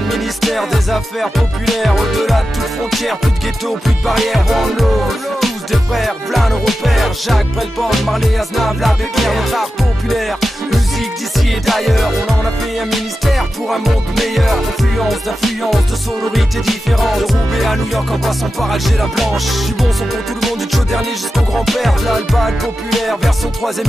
ministère des affaires populaires Au-delà de toute frontière, plus de ghetto, plus de barrières One love, tous des frères, plein nos repères Jacques Brelport, Marley Aznavour, l'abbé Pierre, notre art populaire Musique d'ici et d'ailleurs, on en a fait un ministère pour un monde meilleur Influence d'influence, de sonorités différentes De Roubaix à New York en passant par Alger la Blanche Du bon son pour tout le monde, du chaud dernier jusqu'au grand-père Là le bal populaire, version troisième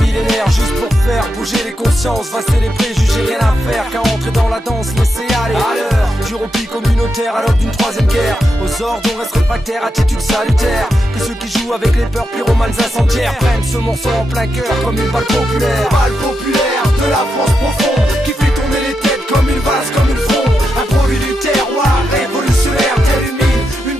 millénaire Juste pour faire bouger les consciences, vasser les préjugés, rien à faire Qu'à entrer dans la danse, laisser aller. l'heure Du repli communautaire à l'aube d'une troisième guerre. Aux ordres on reste réfractaire, attitude salutaire. Que ceux qui jouent avec les peurs pyromanes incendiaires Prennent ce morceau en plein cœur comme une balle populaire. Balle populaire de la France profonde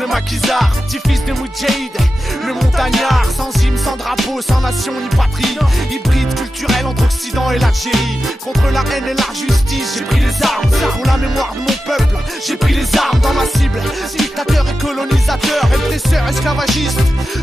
le maquisard, petit fils de Moudjahid, le montagnard, sans hymne, sans drapeau, sans nation ni patrie, hybride culturel entre Occident et l'Algérie, contre la haine et l'injustice, j'ai pris les armes, pour la mémoire de mon peuple, j'ai pris les armes dans ma cible, dictateur et colonisateur, répresseur, esclavagiste,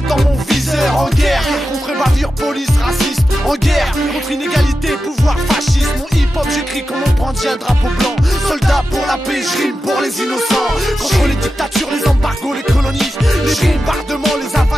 dans mon viseur, en guerre, contre bavure, police, raciste, en guerre, contre inégalité, pouvoir, fascisme, mon hip-hop j'écris comme on brandit un drapeau blanc, soldat pour la paix, je pour les innocents, contre les dictatures,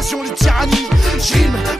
invasions, les tyrannies.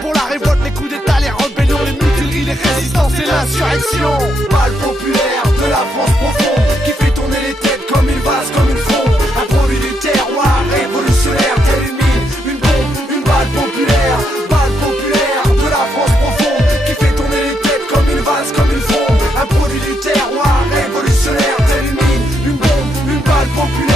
Pour la révolte, les coups d'état, les rébellions, les mutineries, les résistances et l'insurrection. Balle populaire de la France profonde Qui fait tourner les têtes comme une vase, comme une fronde Un produit du terroir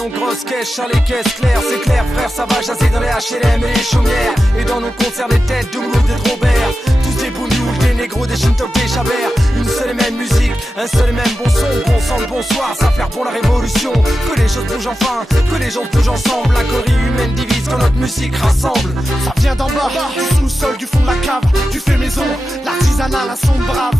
Accordéon, grosse caisse, les caisses claires. C'est clair frère, ça va chasser dans les HLM et les chaumières. Et dans nos concerts les têtes de Mouloud et de Robert des bougnoux, des négros, des chintok, des chabert. Une seule et même musique, un seul et même bon son. Bon sang, le bonsoir, ça faire pour la révolution. Que les choses bougent enfin, que les gens bougent ensemble. La corie humaine divise quand notre musique rassemble. Ça vient d'en bas, du sous-sol, du fond de la cave, du fait maison, l'artisanat, la sonde brave,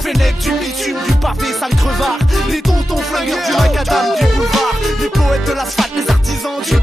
Fennec, du bitume, du pavé, sale crevard, les tontons flingueurs du macadam, du boulevard, les poètes de l'asphalte, les artisans du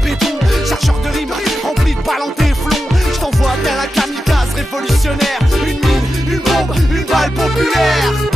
populaire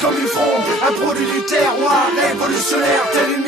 comme une fronde Un produit du terroir révolutionnaire tel